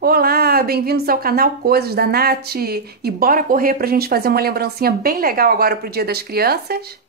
Olá, bem-vindos ao canal Coisas da Nath e bora correr pra gente fazer uma lembrancinha bem legal agora pro Dia das Crianças?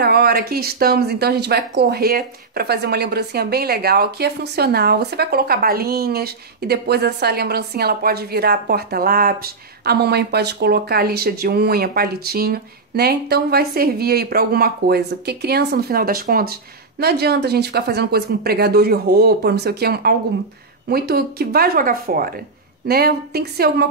Ora, ora, aqui estamos, então a gente vai correr para fazer uma lembrancinha bem legal, que é funcional. Você vai colocar balinhas e depois essa lembrancinha ela pode virar porta-lápis. A mamãe pode colocar lixa de unha, palitinho, né? Então vai servir aí para alguma coisa. Porque criança, no final das contas, não adianta a gente ficar fazendo coisa com pregador de roupa, não sei o que, é algo muito que vai jogar fora. Né? Tem que ser alguma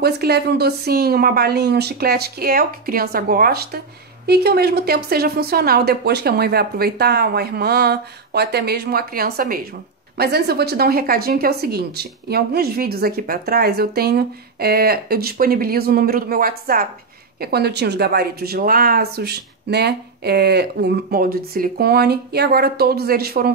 coisa que leve um docinho, uma balinha, um chiclete, que é o que criança gosta e que ao mesmo tempo seja funcional depois que a mãe vai aproveitar, uma irmã ou até mesmo a criança mesmo. Mas antes eu vou te dar um recadinho que é o seguinte: em alguns vídeos aqui para trás eu tenho, é, eu disponibilizo o número do meu WhatsApp, que é quando eu tinha os gabaritos de laços, né, é, o molde de silicone e agora todos eles foram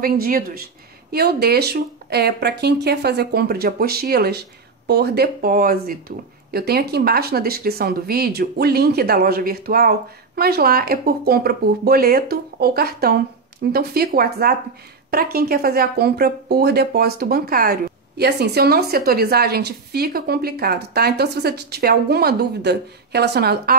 vendidos. E eu deixo é, para quem quer fazer compra de apostilas por depósito. Eu tenho aqui embaixo na descrição do vídeo o link da loja virtual, mas lá é por compra por boleto ou cartão. Então fica o WhatsApp para quem quer fazer a compra por depósito bancário. E assim, se eu não setorizar, gente, fica complicado, tá? Então, se você tiver alguma dúvida relacionada à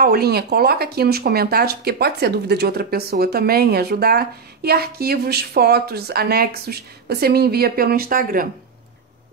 aulinha, coloca aqui nos comentários, porque pode ser dúvida de outra pessoa também, ajudar. E arquivos, fotos, anexos, você me envia pelo Instagram.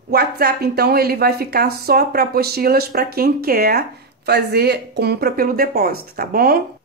O WhatsApp, então, ele vai ficar só para apostilas para quem quer fazer compra pelo depósito, tá bom?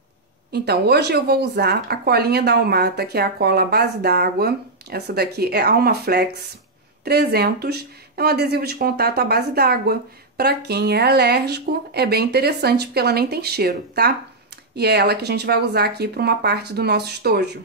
Então, hoje eu vou usar a colinha da Almata, que é a cola base d'água. Essa daqui é Alma Flex 300. É um adesivo de contato à base d'água. Para quem é alérgico, é bem interessante, porque ela nem tem cheiro, tá? E é ela que a gente vai usar aqui para uma parte do nosso estojo.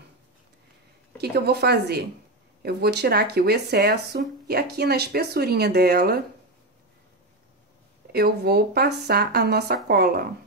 O que, que eu vou fazer? Eu vou tirar aqui o excesso e aqui na espessurinha dela eu vou passar a nossa cola.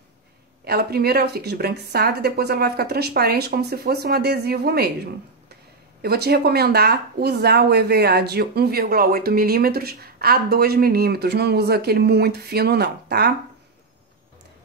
Ela primeiro ela fica esbranquiçada e depois ela vai ficar transparente como se fosse um adesivo mesmo. Eu vou te recomendar usar o EVA de 1,8 milímetros a 2 milímetros, não usa aquele muito fino não, tá?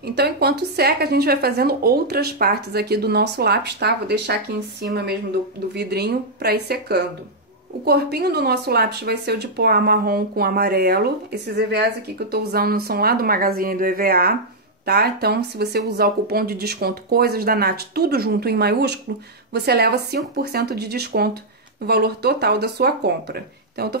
Então, enquanto seca, a gente vai fazendo outras partes aqui do nosso lápis, tá? Vou deixar aqui em cima mesmo do, do vidrinho para ir secando. O corpinho do nosso lápis vai ser o de poá marrom com amarelo. Esses EVAs aqui que eu tô usando são lá do Magazine do EVA, tá? Então, se você usar o cupom de desconto Coisas da Nath, tudo junto em maiúsculo, você leva 5% de desconto no valor total da sua compra. Então, eu tô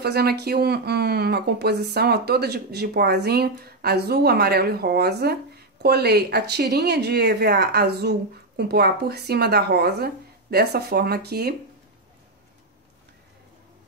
fazendo aqui um, um, uma composição ó, toda de, de poazinho azul, amarelo e rosa. Colei a tirinha de EVA azul com poá por cima da rosa, dessa forma aqui.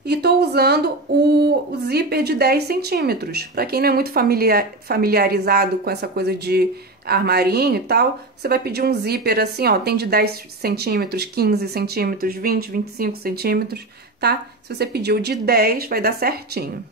E tô usando o, o zíper de 10 centímetros. Para quem não é muito familiar, familiarizado com essa coisa de armarinho e tal, você vai pedir um zíper assim, ó, tem de 10 centímetros, 15 centímetros, 20, 25 centímetros, tá? Se você pedir o de 10, vai dar certinho.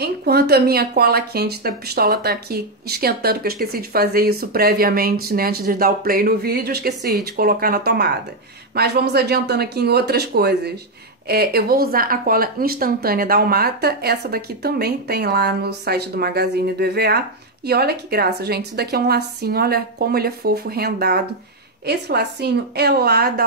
Enquanto a minha cola quente da pistola tá aqui esquentando, que eu esqueci de fazer isso previamente, né, antes de dar o play no vídeo, esqueci de colocar na tomada. Mas vamos adiantando aqui em outras coisas. É, eu vou usar a cola instantânea da Almata. Essa daqui também tem lá no site do Magazine do EVA. E olha que graça, gente. Isso daqui é um lacinho. Olha como ele é fofo, rendado. Esse lacinho é lá da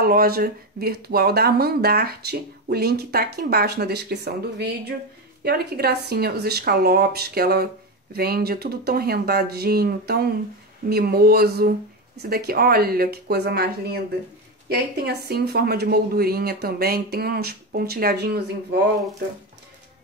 loja virtual da Amandarte. O link tá aqui embaixo na descrição do vídeo. E olha que gracinha os escalopes que ela vende. Tudo tão rendadinho, tão mimoso. Esse daqui, olha que coisa mais linda. E aí tem assim, em forma de moldurinha também, tem uns pontilhadinhos em volta,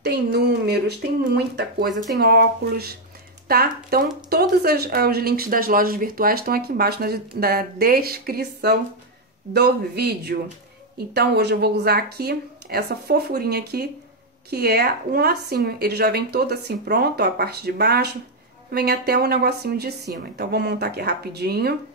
tem números, tem muita coisa, tem óculos, tá? Então, todos as, os links das lojas virtuais estão aqui embaixo na, na descrição do vídeo. Então, hoje eu vou usar aqui essa fofurinha aqui, que é um lacinho. Ele já vem todo assim pronto, ó, a parte de baixo, vem até o negocinho de cima. Então, vou montar aqui rapidinho.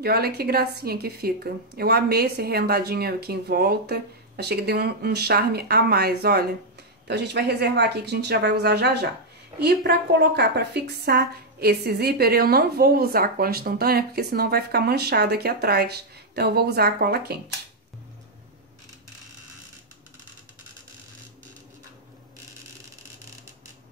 E olha que gracinha que fica. Eu amei esse rendadinho aqui em volta. Achei que deu um, um charme a mais, olha. Então, a gente vai reservar aqui que a gente já vai usar já já. E para colocar, para fixar esse zíper, eu não vou usar a cola instantânea, porque senão vai ficar manchado aqui atrás. Então, eu vou usar a cola quente.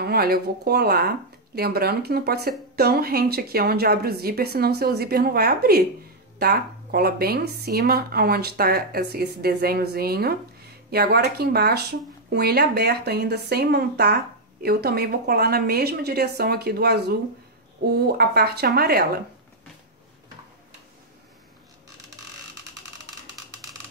Então, olha, eu vou colar, lembrando que não pode ser tão rente aqui onde abre o zíper, senão seu zíper não vai abrir, tá? Cola bem em cima, aonde tá esse desenhozinho. E agora aqui embaixo, com ele aberto ainda, sem montar, eu também vou colar na mesma direção aqui do azul, o, a parte amarela.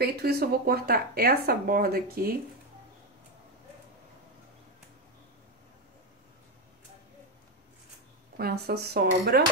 Feito isso, eu vou cortar essa borda aqui. Com essa sobra.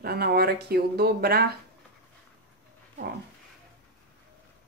Pra na hora que eu dobrar, ó.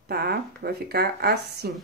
Tá? Vai ficar assim.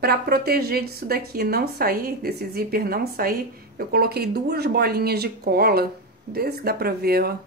Pra proteger disso daqui não sair, desse zíper não sair, eu coloquei duas bolinhas de cola. Desse dá pra ver, ó.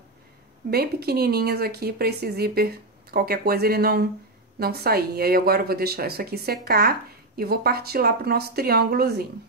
Bem pequenininhas aqui pra esse zíper, qualquer coisa ele não não sair. Aí agora eu vou deixar isso aqui secar e vou partir lá pro nosso triângulozinho.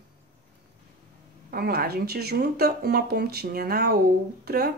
Vamos lá, a gente junta uma pontinha na outra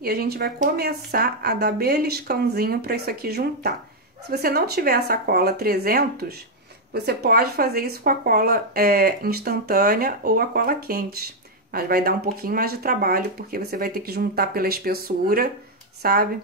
e a gente vai começar a dar beliscãozinho para isso aqui juntar. Se você não tiver essa cola 300, você pode fazer isso com a cola é, instantânea ou a cola quente. Mas vai dar um pouquinho mais de trabalho, porque você vai ter que juntar pela espessura, sabe?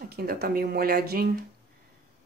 Aqui ainda tá meio molhadinho.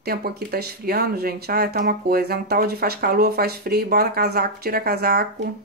Tempo aqui tá esfriando, gente. Ah, tá uma coisa. É um tal de faz calor, faz frio, bota casaco, tira casaco.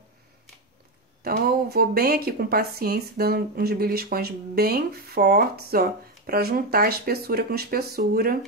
Então, eu vou bem aqui com paciência, dando uns beliscões bem fortes, ó. Pra juntar espessura com espessura.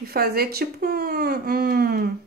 E fazer tipo um...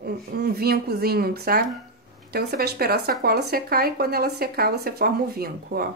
Um, um vincozinho, sabe? Então, você vai esperar a sacola secar e quando ela secar, você forma o vinco, ó.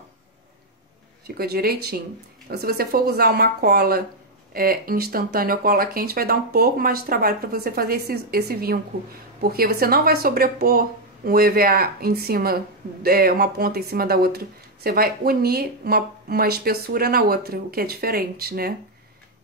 Fica direitinho. Então, se você for usar uma cola é, instantâneo ou cola quente, vai dar um pouco mais de trabalho para você fazer esse, esse vinco. Porque você não vai sobrepor um EVA em cima, é, uma ponta em cima da outra. Você vai unir uma, uma espessura na outra, o que é diferente, né?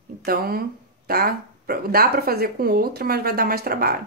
Então, tá? Dá pra fazer com outra, mas vai dar mais trabalho.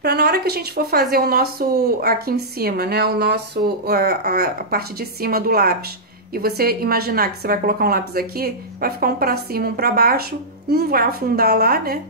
Pra na hora que a gente for fazer o nosso, aqui em cima, né? O nosso, a, a parte de cima do lápis e você imaginar que você vai colocar um lápis aqui, vai ficar um para cima, um para baixo, um vai afundar lá, né?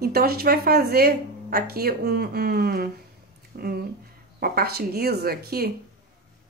Então a gente vai fazer aqui um, um, um, uma parte lisa aqui,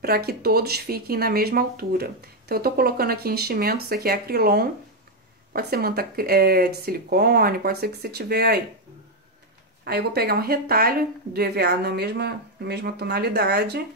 para que todos fiquem na mesma altura. Então eu tô colocando aqui enchimento, isso aqui é acrilon, pode ser manta é, de silicone, pode ser que você tiver aí. Aí eu vou pegar um retalho do EVA na mesma, na mesma tonalidade,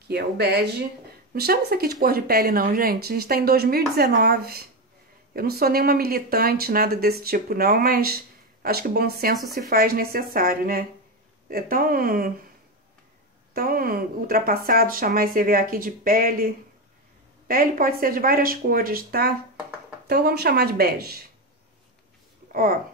que é o bege, não chama isso aqui de cor de pele não, gente. A gente tá em 2019. Eu não sou nenhuma militante, nada desse tipo não, mas acho que bom senso se faz necessário, né? É tão, tão ultrapassado chamar esse EVA aqui de pele. Pele pode ser de várias cores, tá? Então vamos chamar de bege. Ó.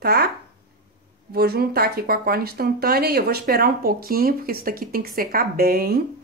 Tá? Vou juntar aqui com a cola instantânea e eu vou esperar um pouquinho, porque isso daqui tem que secar bem.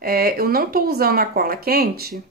É, eu não tô usando a cola quente,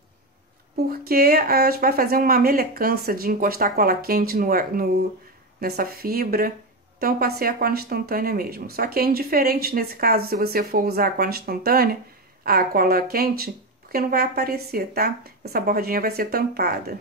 porque a gente vai fazer uma melecança de encostar a cola quente no, no, nessa fibra. Então, eu passei a cola instantânea mesmo. Só que é indiferente nesse caso, se você for usar a cola instantânea, a cola quente, porque não vai aparecer, tá? Essa bordinha vai ser tampada.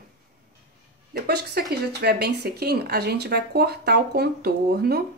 Depois que isso aqui já estiver bem sequinho, a gente vai cortar o contorno.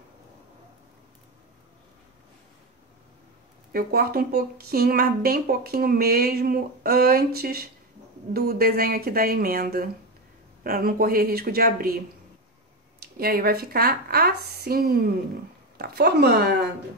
Eu corto um pouquinho, mas bem pouquinho mesmo, antes do desenho aqui da emenda, para não correr risco de abrir. E aí vai ficar assim, tá formando.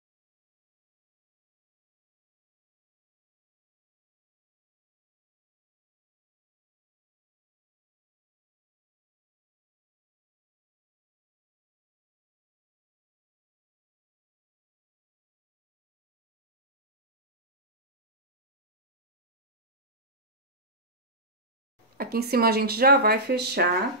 Aqui em cima a gente já vai fechar.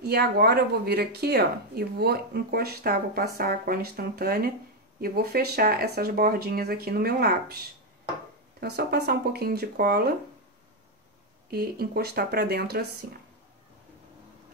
E agora eu vou vir aqui, ó, e vou encostar, vou passar a cola instantânea e vou fechar essas bordinhas aqui no meu lápis. Então, é só passar um pouquinho de cola e encostar pra dentro assim.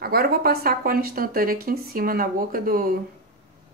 Agora eu vou passar a cola instantânea aqui em cima na boca do...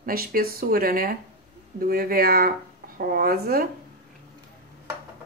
na espessura, né, do EVA rosa.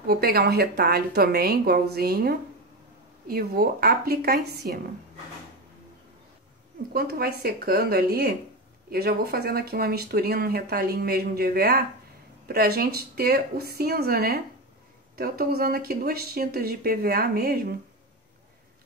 Vou pegar um retalho também, igualzinho, e vou aplicar em cima. Enquanto vai secando ali, eu já vou fazendo aqui uma misturinha num retalhinho mesmo de EVA, pra gente ter o cinza, né? Então, eu tô usando aqui duas tintas de PVA mesmo.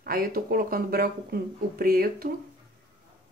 Aí, eu tô colocando branco com o preto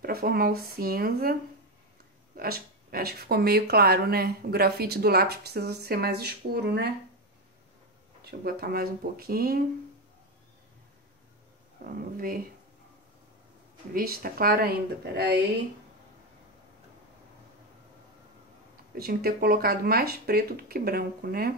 pra formar o cinza. Acho, acho que ficou meio claro, né? O grafite do lápis precisa ser mais escuro, né? Deixa eu botar mais um pouquinho. Vamos ver. Vixe, tá claro ainda. Pera aí. Eu tinha que ter colocado mais preto do que branco, né?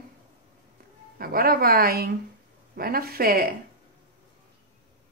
Agora vai, hein? Vai na fé.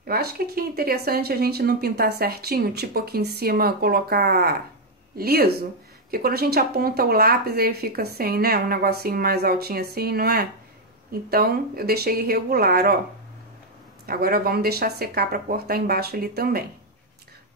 Eu acho que aqui é interessante a gente não pintar certinho, tipo aqui em cima colocar liso, porque quando a gente aponta o lápis ele fica assim, né? Um negocinho mais altinho assim, não é? Então, eu deixei irregular, ó. Agora vamos deixar secar para cortar embaixo ali também.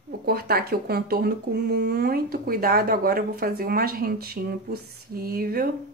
Vou cortar aqui o contorno com muito cuidado. Agora eu vou fazer o mais rentinho possível.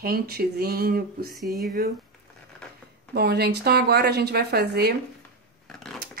Rentezinho possível. Bom, gente, então agora a gente vai fazer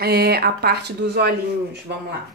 é, a parte dos olhinhos. Vamos lá.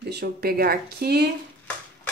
Deixa eu pegar aqui.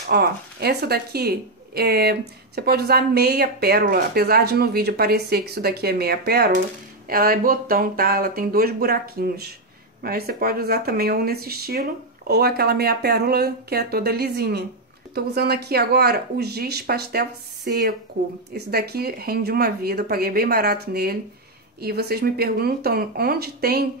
Ó, essa daqui é, você pode usar meia pérola, apesar de no vídeo parecer que isso daqui é meia pérola, ela é botão, tá? Ela tem dois buraquinhos. Mas você pode usar também ou nesse estilo, ou aquela meia pérola que é toda lisinha. Tô usando aqui agora o giz pastel seco. Esse daqui rende uma vida, eu paguei bem barato nele. E vocês me perguntam onde tem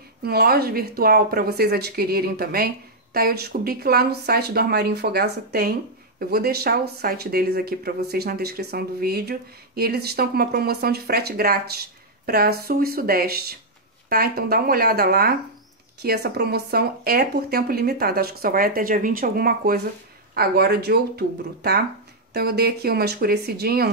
em loja virtual para vocês adquirirem também. Tá, eu descobri que lá no site do Armarinho Fogaça tem. Eu vou deixar o site deles aqui para vocês na descrição do vídeo. E eles estão com uma promoção de frete grátis para Sul e Sudeste, tá? Então dá uma olhada lá, que essa promoção é por tempo limitado. Acho que só vai até dia 20 alguma coisa agora de outubro, tá? Então eu dei aqui uma escurecidinha, um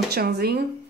tchanzinho.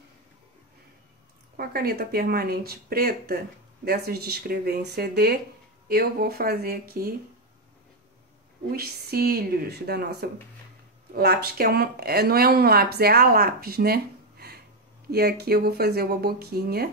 Com a caneta permanente preta, dessas de escrever em CD, eu vou fazer aqui os cílios da nossa lápis, que é um, é, não é um lápis, é a lápis, né? E aqui eu vou fazer uma boquinha.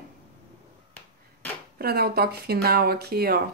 Pra dar o toque final aqui, ó,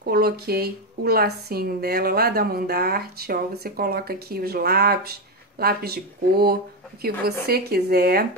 coloquei o lacinho dela lá da mão da arte, ó. Você coloca aqui os lápis, lápis de cor, o que você quiser,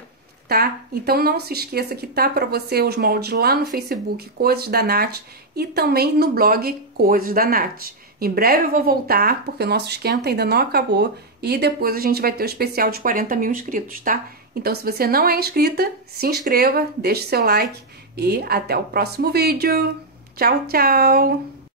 tá? Então não se esqueça que tá para você os moldes lá no Facebook Coisas da Nath e também no blog Coisas da Nath. Em breve eu vou voltar, porque o nosso esquenta ainda não acabou. E depois a gente vai ter o especial de 40 mil inscritos, tá? Então, se você não é inscrita, se inscreva, deixe seu like e até o próximo vídeo. Tchau, tchau!